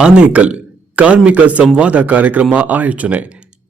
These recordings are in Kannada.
ಆನೇಕಲ್ ಕಾರ್ಮಿಕ ಸಂವಾದ ಕಾರ್ಯಕ್ರಮ ಆಯೋಜನೆ.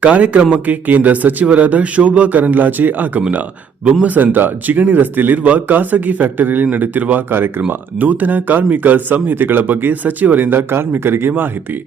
ಕಾರ್ಯಕ್ರಮಕ್ಕೆ ಕೇಂದ್ರ ಸಚಿವರಾದ ಶೋಭಾ ಕರಂದ್ಲಾಜೆ ಆಗಮನ. ಬೊಮ್ಮಸಂತ ಜಿಗಣಿ ರಸ್ತೆಯಲ್ಲಿರುವ ಖಾಸಗಿ ಫ್ಯಾಕ್ಟರಿಯಲ್ಲಿ ನಡೆಯುತ್ತಿರುವ ಕಾರ್ಯಕ್ರಮ. ನೂತನ ಕಾರ್ಮಿಕ ಸಂಹಿತೆಗಳ ಬಗ್ಗೆ ಸಚಿವರಿಂದ ಕಾರ್ಮಿಕರಿಗೆ ಮಾಹಿತಿ.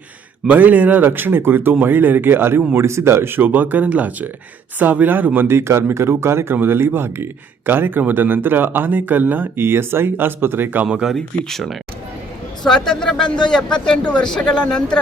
ಮಹಿಳೆಯರ ರಕ್ಷಣೆ ಕುರಿತು ಮಹಿಳೆಯರಿಗೆ ಅರಿವು ಮೂಡಿಸಿದ ಶೋಭಾ ಕರಂದ್ಲಾಜೆ, ಸಾವಿರಾರು ಮಂದಿ ಕಾರ್ಮಿಕರು ಕಾರ್ಯಕ್ರಮದಲ್ಲಿ ಭಾಗಿ. ಕಾರ್ಯಕ್ರಮದ ನಂತರ ಆನೇಕಲ್ನ ಇಎಸ್ಐ ಆಸ್ಪತ್ರೆ ಕಾಮಗಾರಿ ವೀಕ್ಷಣೆ. ಸ್ವಾತಂತ್ರ್ಯ ಬಂದು ಎಪ್ಪತ್ತೆಂಟು ವರ್ಷಗಳ ನಂತರ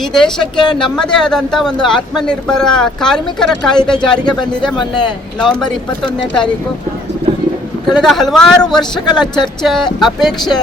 ಈ ದೇಶಕ್ಕೆ ನಮ್ಮದೇ ಆದಂಥ ಒಂದು ಆತ್ಮನಿರ್ಭರ ಕಾರ್ಮಿಕರ ಕಾಯ್ದೆ ಜಾರಿಗೆ ಬಂದಿದೆ ಮೊನ್ನೆ ನವೆಂಬರ್ ಇಪ್ಪತ್ತೊಂದನೇ ತಾರೀಕು. ಕಳೆದ ಹಲವಾರು ವರ್ಷಗಳ ಚರ್ಚೆ, ಅಪೇಕ್ಷೆ,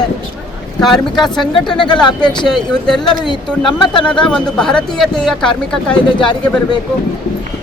ಕಾರ್ಮಿಕ ಸಂಘಟನೆಗಳ ಅಪೇಕ್ಷೆ ಇವರೆಲ್ಲರೂ ಇತ್ತು. ನಮ್ಮತನದ ಒಂದು ಭಾರತೀಯತೆಯ ಕಾರ್ಮಿಕ ಕಾಯ್ದೆ ಜಾರಿಗೆ ಬರಬೇಕು.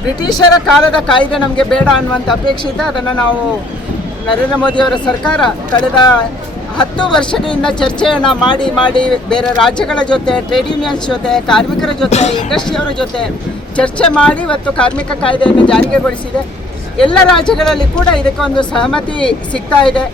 ಬ್ರಿಟಿಷರ ಕಾಲದ ಕಾಯ್ದೆ ನಮಗೆ ಬೇಡ ಅನ್ನುವಂಥ ಅಪೇಕ್ಷೆ ಇದೆ ಅದನ್ನು ನಾವು ನರೇಂದ್ರ ಮೋದಿಯವರ ಸರ್ಕಾರ ಕಳೆದ ಹತ್ತು ವರ್ಷದಿಂದ ಚರ್ಚೆಯನ್ನು ಮಾಡಿ ಮಾಡಿ ಬೇರೆ ರಾಜ್ಯಗಳ ಜೊತೆ ಟ್ರೇಡ್ ಯೂನಿಯನ್ಸ್ ಜೊತೆ, ಕಾರ್ಮಿಕರ ಜೊತೆ ಇಂಡಸ್ಟ್ರಿಯವರ ಜೊತೆ ಚರ್ಚೆ ಮಾಡಿ ಇವತ್ತು ಕಾರ್ಮಿಕ ಕಾಯ್ದೆಯನ್ನು ಜಾರಿಗೆಗೊಳಿಸಿದೆ. ಎಲ್ಲ ರಾಜ್ಯಗಳಲ್ಲಿ ಕೂಡ ಇದಕ್ಕೆ ಒಂದು ಸಹಮತಿ ಸಿಗ್ತಾ ಇದೆ.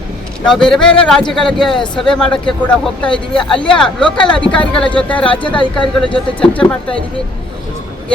ನಾವು ಬೇರೆ ಬೇರೆ ರಾಜ್ಯಗಳಿಗೆ ಸಭೆ ಮಾಡೋಕ್ಕೆ ಕೂಡ ಹೋಗ್ತಾ ಇದ್ದೀವಿ. ಅಲ್ಲಿಯ ಲೋಕಲ್ ಅಧಿಕಾರಿಗಳ ಜೊತೆ, ರಾಜ್ಯದ ಅಧಿಕಾರಿಗಳ ಜೊತೆ ಚರ್ಚೆ ಮಾಡ್ತಾ ಇದ್ದೀವಿ.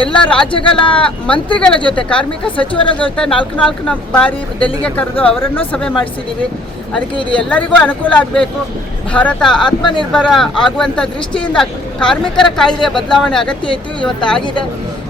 ಎಲ್ಲ ರಾಜ್ಯಗಳ ಮಂತ್ರಿಗಳ ಜೊತೆ, ಕಾರ್ಮಿಕ ಸಚಿವರ ಜೊತೆ ನಾಲ್ಕು ನಾಲ್ಕು ಬಾರಿ ಡೆಲ್ಲಿಗೆ ಕರೆದು ಅವರನ್ನು ಸಭೆ ಮಾಡಿಸಿದ್ದೀವಿ. ಅದಕ್ಕೆ ಇದು ಎಲ್ಲರಿಗೂ ಅನುಕೂಲ ಆಗಬೇಕು. ಭಾರತ ಆತ್ಮನಿರ್ಭರ ಆಗುವಂಥ ದೃಷ್ಟಿಯಿಂದ ಕಾರ್ಮಿಕರ ಕಾಯ್ದೆಯ ಬದಲಾವಣೆ ಅಗತ್ಯ ಇತ್ತು ಇವತ್ತು ಆಗಿದೆ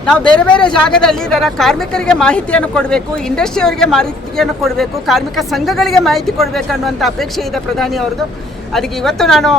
ನಾವು ಬೇರೆ ಬೇರೆ ಜಾಗದಲ್ಲಿ ಇದರ ಕಾರ್ಮಿಕರಿಗೆ ಮಾಹಿತಿಯನ್ನು ಕೊಡಬೇಕು, ಇಂಡಸ್ಟ್ರಿಯವರಿಗೆ ಮಾಹಿತಿಯನ್ನು ಕೊಡಬೇಕು, ಕಾರ್ಮಿಕ ಸಂಘಗಳಿಗೆ ಮಾಹಿತಿ ಕೊಡಬೇಕು ಅನ್ನುವಂಥ ಅಪೇಕ್ಷೆ ಇದೆ ಪ್ರಧಾನಿ ಅವ್ರದ್ದು. ಅದಕ್ಕೆ ಇವತ್ತು ನಾನು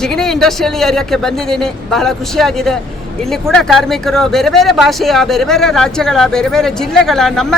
ಜಿಗಣಿ ಇಂಡಸ್ಟ್ರಿಯಲ್ ಏರಿಯಾಕ್ಕೆ ಬಂದಿದ್ದೀನಿ. ಬಹಳ ಖುಷಿಯಾಗಿದೆ. ಇಲ್ಲಿ ಕೂಡ ಕಾರ್ಮಿಕರು ಬೇರೆ ಬೇರೆ ಭಾಷೆಯ, ಬೇರೆ ಬೇರೆ ರಾಜ್ಯಗಳ, ಬೇರೆ ಬೇರೆ ಜಿಲ್ಲೆಗಳ, ನಮ್ಮ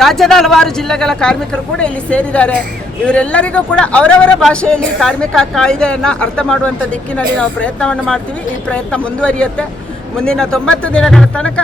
ರಾಜ್ಯದ ಹಲವಾರು ಜಿಲ್ಲೆಗಳ ಕಾರ್ಮಿಕರು ಕೂಡ ಇಲ್ಲಿ ಸೇರಿದ್ದಾರೆ. ಇವರೆಲ್ಲರಿಗೂ ಕೂಡ ಅವರವರ ಭಾಷೆಯಲ್ಲಿ ಕಾರ್ಮಿಕ ಕಾಯ್ದೆಯನ್ನು ಅರ್ಥ ಮಾಡುವಂಥ ದಿಕ್ಕಿನಲ್ಲಿ ನಾವು ಪ್ರಯತ್ನವನ್ನು ಮಾಡ್ತೀವಿ. ಈ ಪ್ರಯತ್ನ ಮುಂದುವರಿಯುತ್ತೆ. ಮುಂದಿನ ತೊಂಬತ್ತು ದಿನಗಳ ತನಕ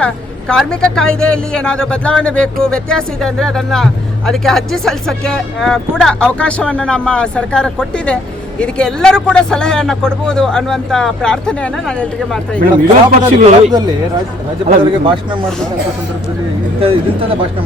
ಕಾರ್ಮಿಕ ಕಾಯ್ದೆಯಲ್ಲಿ ಏನಾದರೂ ಬದಲಾವಣೆ ಬೇಕು, ವ್ಯತ್ಯಾಸ ಇದೆ ಅಂದರೆ ಅದನ್ನು ಅದಕ್ಕೆ ಅರ್ಜಿ ಸಲ್ಲಿಸೋಕ್ಕೆ ಕೂಡ ಅವಕಾಶವನ್ನು ನಮ್ಮ ಸರ್ಕಾರ ಕೊಟ್ಟಿದೆ. ಇದಕ್ಕೆ ಎಲ್ಲರೂ ಕೂಡ ಸಲಹೆಯನ್ನು ಕೊಡಬಹುದು ಅನ್ನುವಂತ ಪ್ರಾರ್ಥನೆಯನ್ನು ನಾನು ಎಲ್ರಿಗೆ ಮಾಡ್ತಾ ಇದ್ದೀನಿ. ರಾಜ್ಯಪಾಲರಿಗೆ ಭಾಷಣ ಮಾಡಬೇಕಂತ ಸಂದರ್ಭದಲ್ಲಿ ಭಾಷಣ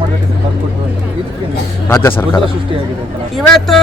ರಾಜ್ಯ ಸರ್ಕಾರ. ಇವತ್ತು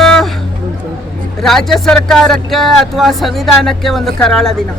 ರಾಜ್ಯ ಸರ್ಕಾರಕ್ಕೆ ಅಥವಾ ಸಂವಿಧಾನಕ್ಕೆ ಒಂದು ಕರಾಳ ದಿನ.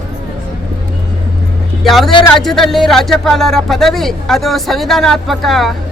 ಯಾವುದೇ ರಾಜ್ಯದಲ್ಲಿ ರಾಜ್ಯಪಾಲರ ಪದವಿ ಅದು ಸಂವಿಧಾನಾತ್ಮಕ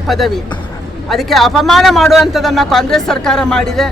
ಪದವಿ. ಅದಕ್ಕೆ ಅಪಮಾನ ಮಾಡುವಂಥದ್ದನ್ನು ಕಾಂಗ್ರೆಸ್ ಸರ್ಕಾರ ಮಾಡಿದೆ.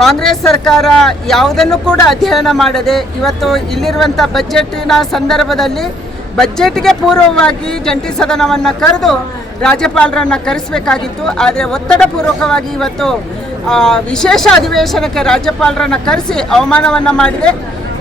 ಕಾಂಗ್ರೆಸ್ ಸರ್ಕಾರ ಯಾವುದನ್ನು ಕೂಡ ಅಧ್ಯಯನ ಮಾಡದೆ ಇವತ್ತು ಇಲ್ಲಿರುವಂಥ ಬಜೆಟಿನ ಸಂದರ್ಭದಲ್ಲಿ ಬಜೆಟ್ಗೆ ಪೂರ್ವವಾಗಿ ಜಂಟಿ ಸದನವನ್ನು ಕರೆದು ರಾಜ್ಯಪಾಲರನ್ನು ಕರೆಸಬೇಕಾಗಿತ್ತು. ಆದರೆ ಒತ್ತಡ ಪೂರ್ವಕವಾಗಿ ಇವತ್ತು ವಿಶೇಷ ಅಧಿವೇಶನಕ್ಕೆ ರಾಜ್ಯಪಾಲರನ್ನು ಕರೆಸಿ ಅವಮಾನವನ್ನು ಮಾಡಿದೆ.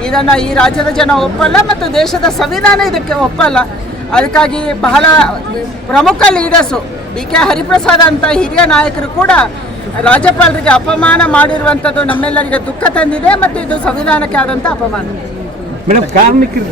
ಇದನ್ನು ಈ ರಾಜ್ಯದ ಜನ ಒಪ್ಪಲ್ಲ ಮತ್ತು ದೇಶದ ಸಂವಿಧಾನ ಇದಕ್ಕೆ ಒಪ್ಪಲ್ಲ. ಅದಕ್ಕಾಗಿ ಬಹಳ ಪ್ರಮುಖ ಲೀಡರ್ಸು ಬಿ ಕೆ ಹರಿಪ್ರಸಾದ್ ಅಂತ ಹಿರಿಯ ನಾಯಕರು ಕೂಡ ರಾಜ್ಯಪಾಲರಿಗೆ ಅಪಮಾನ ಮಾಡಿರುವಂಥದ್ದು ನಮ್ಮೆಲ್ಲರಿಗೆ ದುಃಖ ತಂದಿದೆ ಮತ್ತು ಇದು ಸಂವಿಧಾನಕ್ಕೆ ಆದಂಥ ಅಪಮಾನ. ಮೇಡಮ್ ಕಾರ್ಮಿಕರು